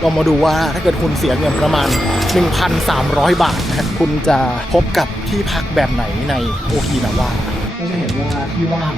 เรามาดูว่าถ้าเกิดคุณเสียเงินประมาณ 1,300 บาทนะฮะคุณจะพบกับที่พักแบบไหนในโอกินาวาก็จะเห็นว่าที่ว่าง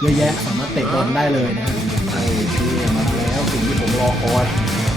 เยอะแยะสามารถเตะบอลได้เลยนะฮะไอ้ที่มาแล้วสิ่งที่ผมรอคอย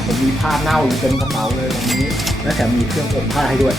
ผมมีผ้าเน่าอยู่เต็มกระเป๋าเลยวันนี้ และแถมมีเครื่องอบผ้าให้ด้วย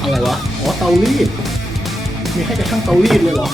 อะไรวะ อ๋อเตารีด มีให้กระทั่งเตารีดเลยเหรอ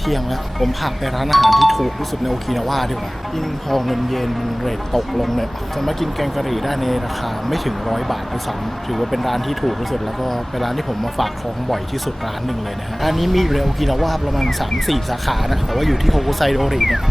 เที่ยงแล้ว ผมพาไปร้านอาหารที่ถูกที่สุดในโอกินาว่าดีกว่ายิ่งพอเงินเยนมันเรทตกลงเนี่ยสามารถกินแกงกะหรี่ได้ในราคาไม่ถึงร้อยบาทด้วยซ้ำถือว่าเป็นร้านที่ถูกที่สุด แล้วก็เป็นร้านที่ผมมาฝากท้องบ่อยที่สุดร้านหนึ่งเลยนะฮะร้านนี้มีอยู่ในโอกินาว่าประมาณ 3-4 สาขานะแต่ว่าอยู่ที่โฮโกไซโดริเนี่ย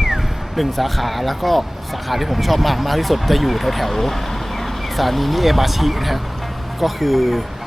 หนึ่งสาขาแล้วก็สาขาที่ผมชอบมากมากที่สุดจะอยู่แถวแถวสถานีนิเอบาชินะฮะก็คือ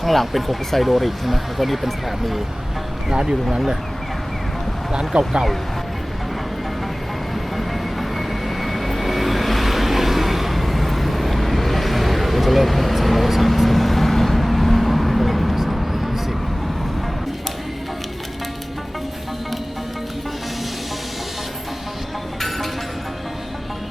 ข้างหลังเป็นโฮโกไซโดริใช่ไหมแล้วก็นี่เป็นสถานีร้านอยู่ตรงนั้นเลย ร้านเก่าๆ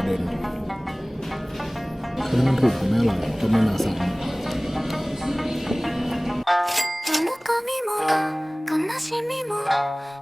ประเด็นคือถ้ามันถูกกับแม่เราก็ไม่มาซ้ำ 喜びも悲しみも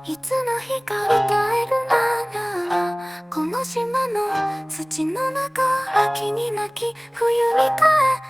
いつの日か歌えるならこの島の土の中秋に泣き冬に帰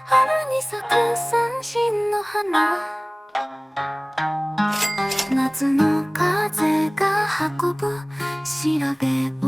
春に咲く三振の花夏の風が運ぶ調べを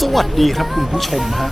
สวัสดีครับคุณผู้ชมฮะ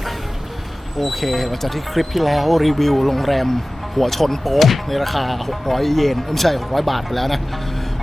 โอเคหลังจากที่คลิปที่แล้วรีวิวโรงแรมหัวชนโป๊กในราคา 600 เยนเอ้ยไม่ใช่ 600 บาทไปแล้วนะ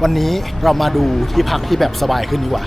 วันนี้เรามาดูที่พักที่แบบสบายขึ้นดีกว่า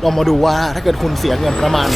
เรามาดูว่าถ้าเกิดคุณเสียเงินประมาณ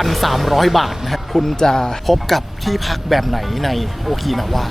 1,300 บาทนะฮะคุณจะพบกับที่พักแบบไหนในโอกินาวา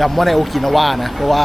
ย้ำว่าในโอกินาวานะ เพราะว่า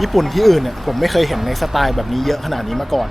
ญี่ปุ่นที่อื่นเนี่ยผมไม่เคยเห็นในสไตล์แบบนี้เยอะขนาดนี้มาก่อน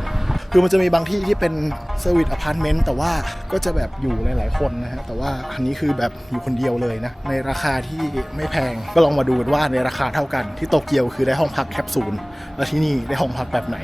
คือมันจะมีบางที่ที่เป็นเซอร์วิสอพาร์ตเมนต์แต่ว่าก็จะแบบอยู่หลาย ๆ คนนะฮะแต่ว่าอันนี้คือแบบอยู่คนเดียวเลยนะในราคาที่ไม่แพงก็ลองมาดูกันว่าในราคาเท่ากันที่โตเกียวคือได้ห้องพักแคปซูลแล้วที่นี่ได้ห้องพักแบบไหน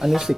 อันนี้สิ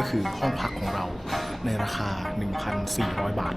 ก็คือห้องพักของเราในราคา 1,400 บาท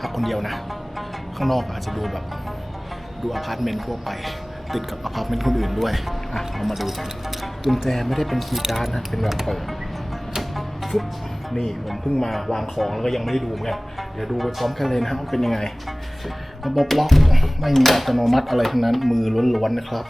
พักคนเดียวนะ ข้างนอกอาจจะดูแบบดูอพาร์ตเมนต์ทั่วไป ติดกับอพาร์ตเมนต์คนอื่นด้วย อะ เรามาดูกันกุญแจไม่ได้เป็นคีย์การ์ดนะ เป็นแบบเปิดฟุ๊บนี่ผมเพิ่งมาวางของแล้วก็ยังไม่ได้ดูเหมือนกันเดี๋ยวดูไปพร้อมกันเลยนะว่าเป็นยังไง ระบบล็อกไม่มีอัตโนมัติอะไรทั้งนั้นมือล้วนๆนะครับ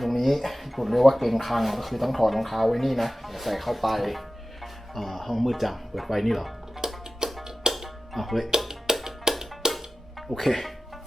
ตรงนี้ผมเรียกว่าเกงคังก็คือต้องถอดรองเท้าไว้นี่นะใส่เข้าไป ห้องมืดจัง เปิดไฟนี่หรออ้าวเฮ้ย โอเค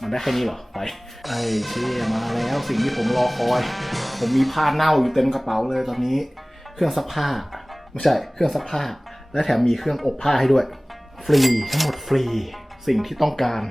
มันได้แค่นี้หรอ ไป ไอ้เชี่ยมาแล้วสิ่งที่ผมรอคอย ผมมีผ้าเน่าอยู่เต็มกระเป๋าเลยตอนนี้ เครื่องซักผ้า ไม่ใช่ เครื่องซักผ้า และแถมมีเครื่องอบผ้าให้ด้วย ฟรีทั้งหมดฟรี สิ่งที่ต้องการ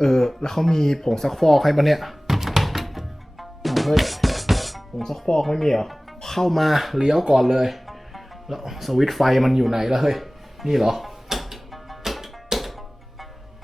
เออ แล้วเขามีผงซักฟอกให้ปะเนี่ยอ้าวเฮ้ยผงซักฟอกไม่มีเหรอ เข้ามาเลี้ยวก่อนเลย แล้วสวิตช์ไฟมันอยู่ไหนแล้วเฮ้ย นี่เหรอ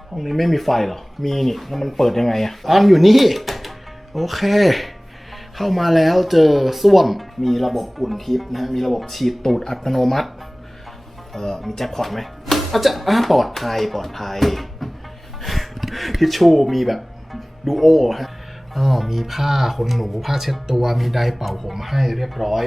ห้องนี้ไม่มีไฟเหรอ มีนี่แล้วมันเปิดยังไงอะอันอยู่นี่ โอเค เข้ามาแล้วเจอส้วม มีระบบอุ่นทิพย์นะฮะ มีระบบฉีดตูดอัตโนมัติ เอ่อ มีแจ็คพอตไหมอาจจะอ่าปลอดภัยปลอดภัย ทิชชู่มีแบบดูโอฮะอ๋อมีผ้าขนหนูผ้าเช็ดตัว มีไดร์เป่าผมให้เรียบร้อย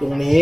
ตรงนี้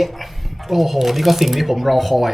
โอ้โห นี่ก็สิ่งที่ผมรอคอย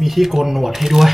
มีที่โกนหนวดให้ด้วย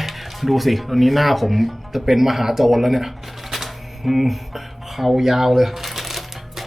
ดูสิ ตอนนี้หน้าผมจะเป็นมหาโจรแล้วเนี่ยอืมเขายาวเลย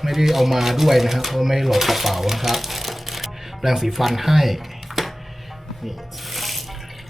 ไม่ได้เอามาด้วยนะครับ เพราะไม่ได้โหลดกระเป๋านะครับแปรงสีฟันให้ นี่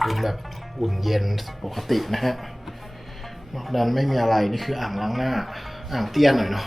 เป็นแบบอุ่นเย็นปกตินะฮะนอกนั้นไม่มีอะไร นี่คืออ่างล้างหน้า อ่างเตี้ยหน่อยเนาะ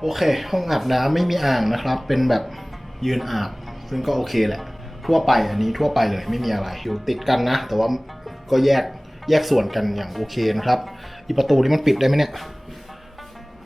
โอเค ห้องอาบน้ำไม่มีอ่างนะครับ เป็นแบบยืนอาบ ซึ่งก็โอเคแหละ ทั่วไปอันนี้ทั่วไปเลยไม่มีอะไรอยู่ติดกันนะ แต่ว่าก็แยกแยกส่วนกันอย่างโอเคนะครับอีประตูนี้มันปิดได้ไหมเนี่ย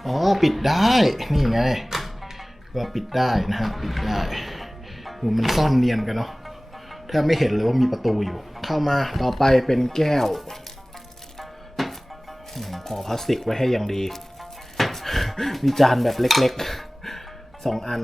อ๋อปิดได้นี่ไง ก็ปิดได้นะฮะปิดได้หูมันซ่อนเนียนกันเนาะแทบไม่เห็นเลยว่ามีประตูอยู่ เข้ามาต่อไปเป็นแก้วอืมห่อพลาสติกไว้ให้อย่างดี มีจานแบบเล็กๆสองอัน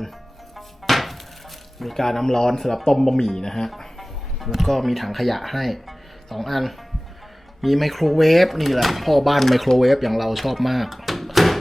มีการน้ำร้อนสำหรับต้มบะหมี่นะฮะ แล้วก็มีถังขยะให้สองอัน มีไมโครเวฟนี่แหละ พ่อบ้านไมโครเวฟอย่างเราชอบมาก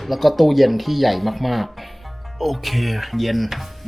แล้วก็ตู้เย็นที่ใหญ่มากๆ โอเค เย็น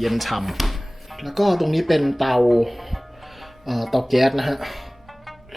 เย็นฉ่ำแล้วก็ตรงนี้เป็นเตาเอ่อเตาแก๊สนะฮะ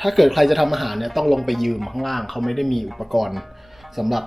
ถ้าเกิดใครจะทำอาหารเนี่ยต้องลงไปยืมข้างล่าง เขาไม่ได้มีอุปกรณ์สำหรับ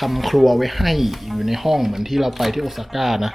ทำครัวไว้ให้อยู่ในห้องเหมือนที่เราไปที่โอซาก้านะ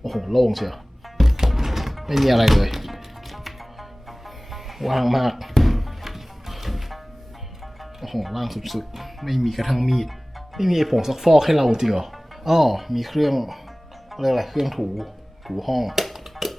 โอ้โห โล่งเชียว ไม่มีอะไรเลยว่างมาก โอ้โห ว่างสุดๆ ไม่มีกระทั่งมีด ไม่มีผงซักฟอกให้เราจริงเหรออ้อมีเครื่องเรียกอะไร เครื่องถู ถูห้อง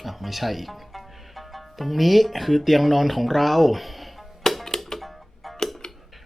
อะ ไม่ใช่อีก ตรงนี้คือเตียงนอนของเรา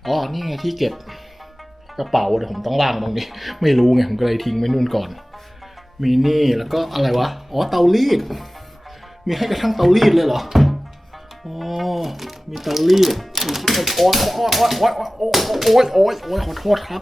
อ๋อ นี่ไงที่เก็บกระเป๋าเดี๋ยวผมต้องล่างตรงนี้ ไม่รู้ไง ผมก็เลยทิ้งไว้นู่นก่อน มีนี่ แล้วก็อะไรวะ อ๋อ เตารีด มีให้กระทั่งเตารีดเลยเหรอ อ๋อ มีเตารีดมีที่โอ๊ยโอ๊ยโอ๊ยโอ๊ยโอ๊ยโอ๊ยโอ๊ยโอ๊ยขอโทษครับ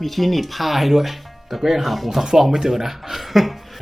มีที่หนีบผ้าให้ด้วย แต่ก็ยังหาผงซักฟอกไม่เจอนะ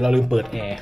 เราลืมเปิดแอร์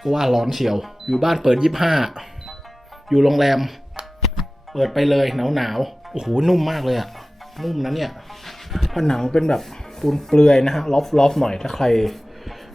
ก็ว่าร้อนเชียว อยู่บ้านเปิดยี่ห้า อยู่โรงแรม เปิดไปเลยหนาวหนาวๆโอ้โห นุ่มมากเลยอะนุ่มนะเนี่ย ผนังเป็นแบบปูนเปลือยนะฮะ ลอฟลอฟหน่อยถ้าใคร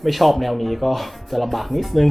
ไม่ชอบแนวนี้ก็จะลำบากนิดนึง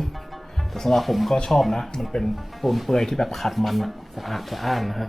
แต่สำหรับผมก็ชอบนะ มันเป็นปูนเปลือยที่แบบขัดมันสะอาดสะอ้านนะฮะ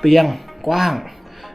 เตียงกว้าง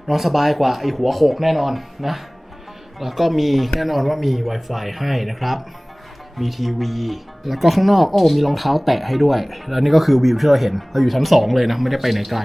นอนสบายกว่าไอหัวโขกแน่นอนนะ แล้วก็มีแน่นอนว่ามี Wi-Fi ให้นะครับ มีทีวี แล้วก็ข้างนอกโอ้มีรองเท้าแตะให้ด้วย แล้วนี่ก็คือวิวที่เราเห็น เราอยู่ชั้น 2 เลยนะ ไม่ได้ไปไหนไกล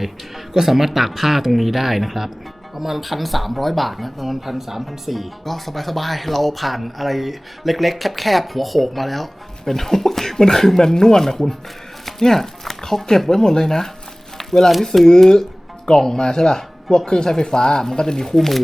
ก็สามารถตากผ้าตรงนี้ได้นะครับ ประมาณพันสามร้อยบาทนะ ประมาณพันสามพันสี่ก็สบายๆ เราผ่านอะไรเล็กๆ แคบๆ หัวโขกมาแล้ว เป็น มันคือแมนนวลนะคุณ เนี่ยเขาเก็บไว้หมดเลยนะ เวลาที่ซื้อกล่องมาใช่ป่ะ พวกเครื่องใช้ไฟฟ้า มันก็จะมีคู่มือ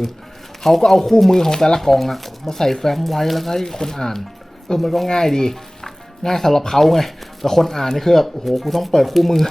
เขาก็เอาคู่มือของแต่ละกล่องอะมาใส่แฟ้มไว้แล้วก็ให้คนอ่าน เออ มันก็ง่ายดี ง่ายสำหรับเขาไง แต่คนอ่านนี่คือแบบโอ้โห กูต้องเปิดคู่มือ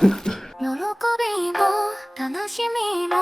喜びも悲しみも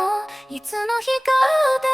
いつの日か出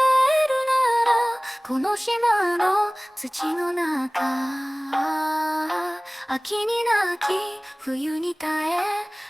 るならこの島の土の中秋に泣き冬に耐え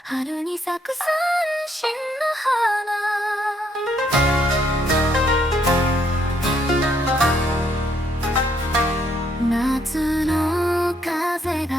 春に咲く三振の花。夏の風が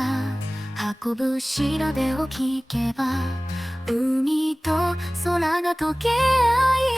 運ぶ調べを聞けば海と空が溶け合い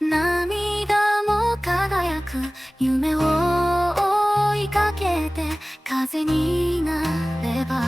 涙も輝く夢を追いかけて風になれば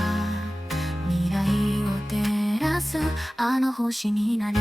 未来を照らすあの星になれ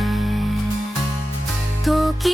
時の流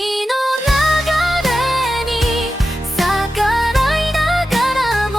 れに逆らいながらも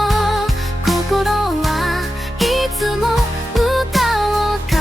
心はいつも歌を奏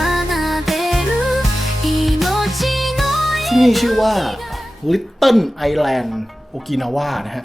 でる命の ที่นี่ชื่อว่า Little Island Okinawa นาวานะฮะ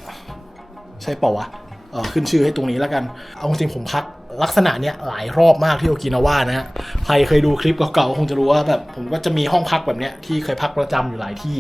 ใช่เปล่าวะเออขึ้นชื่อให้ตรงนี้แล้วกัน เอาจริงผมพักลักษณะเนี้ยหลายรอบมากที่โอกินาวานะฮะ ใครเคยดูคลิปเก่าๆก็คงจะรู้ว่าแบบผมก็จะมีห้องพักแบบเนี้ยที่เคยพักประจำอยู่หลายที่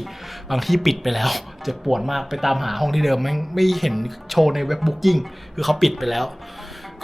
บางที่ปิดไปแล้วเจ็บปวดมากไปตามหาห้องที่เดิมไม่ไม่เห็นโชว์ในเว็บบุ๊กิ้งคือเขาปิดไปแล้ว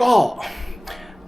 ก็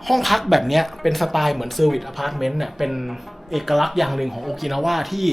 ห้องพักแบบเนี้ยเป็นสไตล์เหมือนเซอร์วิสอพาร์ตเมนต์เนี่ยเป็นเอกลักษณ์อย่างหนึ่งของโอกินาวาที่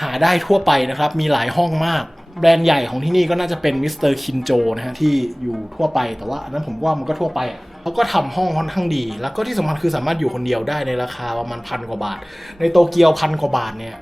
หาได้ทั่วไปนะครับ มีหลายห้องมาก แบรนด์ใหญ่ของที่นี่ก็น่าจะเป็นมิสเตอร์คินโจนะฮะที่อยู่ทั่วไปแต่ว่าอันนั้นผมว่ามันก็ทั่วไปเขาก็ทำห้องค่อนข้างดี แล้วก็ที่สำคัญคือสามารถอยู่คนเดียวได้ในราคาประมาณพันกว่าบาท ในโตเกียวพันกว่าบาทเนี่ย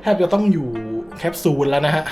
แทบจะต้องอยู่แคปซูลแล้วนะฮะ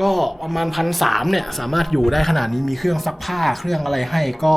ก็ประมาณพันสามเนี่ยสามารถอยู่ได้ขนาดนี้มีเครื่องซักผ้าเครื่องอะไรให้ก็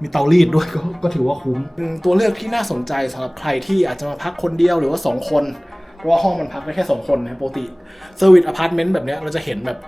มีเตารีดด้วยก็ก็ถือว่าคุ้มเป็นตัวเลือกที่น่าสนใจสำหรับใครที่อาจจะมาพักคนเดียวหรือว่า 2 คน เพราะว่าห้องมันพักได้แค่สองคนนะปกติเซอร์วิสอพาร์ตเมนต์แบบเนี้ยเราจะเห็นแบบ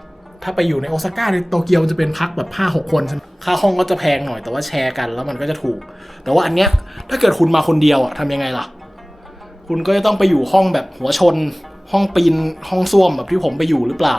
ถ้าไปอยู่ในโอซาก้าในโตเกียวมันจะเป็นพักแบบห้าหกคนใช่ไหมค่าห้องก็จะแพงหน่อยแต่ว่าแชร์กันแล้วมันก็จะถูก แต่ว่าอันเนี้ยถ้าเกิดคุณมาคนเดียวอะทำยังไงล่ะ คุณก็จะต้องไปอยู่ห้องแบบหัวชน ห้องปีนห้องส้วมแบบที่ผมไปอยู่หรือเปล่า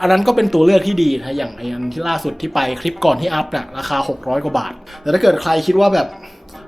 อันนั้นก็เป็นตัวเลือกที่ดีนะอย่างไอ้อันที่ล่าสุดที่ไปคลิปก่อนที่อัพน่ะราคา 600 กว่าบาท แต่ถ้าเกิดใครคิดว่าแบบ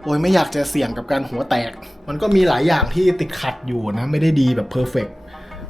โอ้ยไม่อยากจะเสี่ยงกับการหัวแตก มันก็มีหลายอย่างที่ติดขัดอยู่นะ ไม่ได้ดีแบบเพอร์เฟก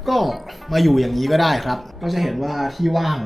ก็มาอยู่อย่างนี้ก็ได้ครับ ก็จะเห็นว่าที่ว่าง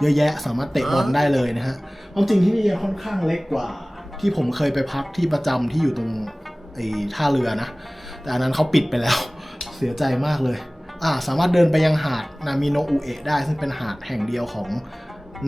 เยอะแยะสามารถเตะบอลได้เลยนะฮะความจริงที่นี่ยังค่อนข้างเล็กกว่า ที่ผมเคยไปพักที่ประจำที่อยู่ตรงไอ้ท่าเรือนะ แต่อันนั้นเขาปิดไปแล้ว เสียใจมากเลย อ่า สามารถเดินไปยังหาดนามิโนอุเอะได้ ซึ่งเป็นหาดแห่งเดียวของ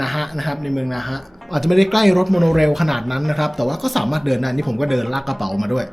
นาฮะนะครับในเมืองนาฮะอาจจะไม่ได้ใกล้รถโมโนเรลขนาดนั้นนะครับ แต่ว่าก็สามารถเดินได้นี่ผมก็เดินลากกระเป๋ามาด้วย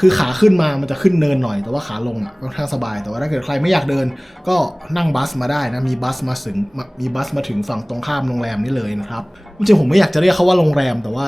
คือขาขึ้นมามันจะขึ้นเนินหน่อยแต่ว่าขาลงอะค่อนข้างสบาย แต่ว่าถ้าเกิดใครไม่อยากเดิน ก็นั่งบัสมาได้นะมีบัสมาถึงมีบัสมาถึงฝั่งตรงข้ามโรงแรมนี่เลยนะครับจริงๆผมไม่อยากจะเรียกเขาว่าโรงแรมแต่ว่า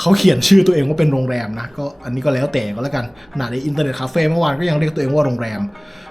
เขาเขียนชื่อตัวเองว่าเป็นโรงแรมนะก็อันนี้ก็แล้วแต่ก็แล้วกันขนาดในอินเทอร์เน็ตคาเฟ่เมื่อวานก็ยังเรียกตัวเองว่าโรงแรม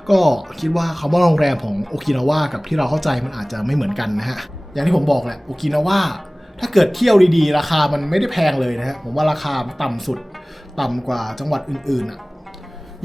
ก็คิดว่าคำว่าโรงแรมของโอกินาวากับที่เราเข้าใจมันอาจจะไม่เหมือนกันนะฮะ อย่างที่ผมบอกแหละโอกินาว่าถ้าเกิดเที่ยวดีๆ ราคามันไม่ได้แพงเลยนะฮะผมว่าราคาต่ำสุดต่ำกว่าจังหวัดอื่นๆอะ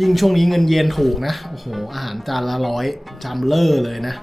ยิ่งช่วงนี้เงินเยนถูกนะโอ้โหอาหารจานละร้อยจามเลอร์เลยนะ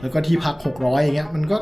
แล้วก็ที่พัก 600 อย่างเงี้ยมันก็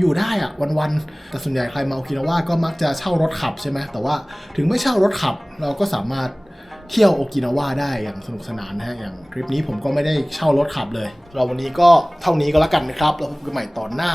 อยู่ได้อะวันๆ แต่ส่วนใหญ่ใครมาโอกินาว่าก็มักจะเช่ารถขับใช่ไหมแต่ว่าถึงไม่เช่ารถขับเราก็สามารถ เที่ยวโอกินาวาได้อย่างสนุกสนานนะฮะอย่างทริปนี้ผมก็ไม่ได้เช่ารถขับเลย เราวันนี้ก็เท่านี้ก็แล้วกันนะครับเราพบกันใหม่ตอนหน้า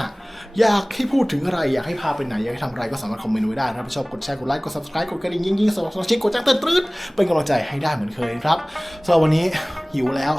อยากให้พูดถึงอะไรอยากให้พาไปไหนอยากให้ทำอะไรก็สามารถคอมเมนต์ไว้ได้นะครับถ้าชอบกดแชร์กดไลค์กด subscribe กดกระดิ่งยิ่งๆสำหรับสมาชิกกดแจ้งเตือนตรึดเป็นกำลังใจให้ได้เหมือนเคยครับสำหรับวันนี้หิวแล้ว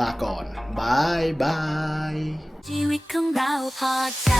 ลาก่อนบายบายชีวิตของเราพอใจ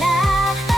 แล้ว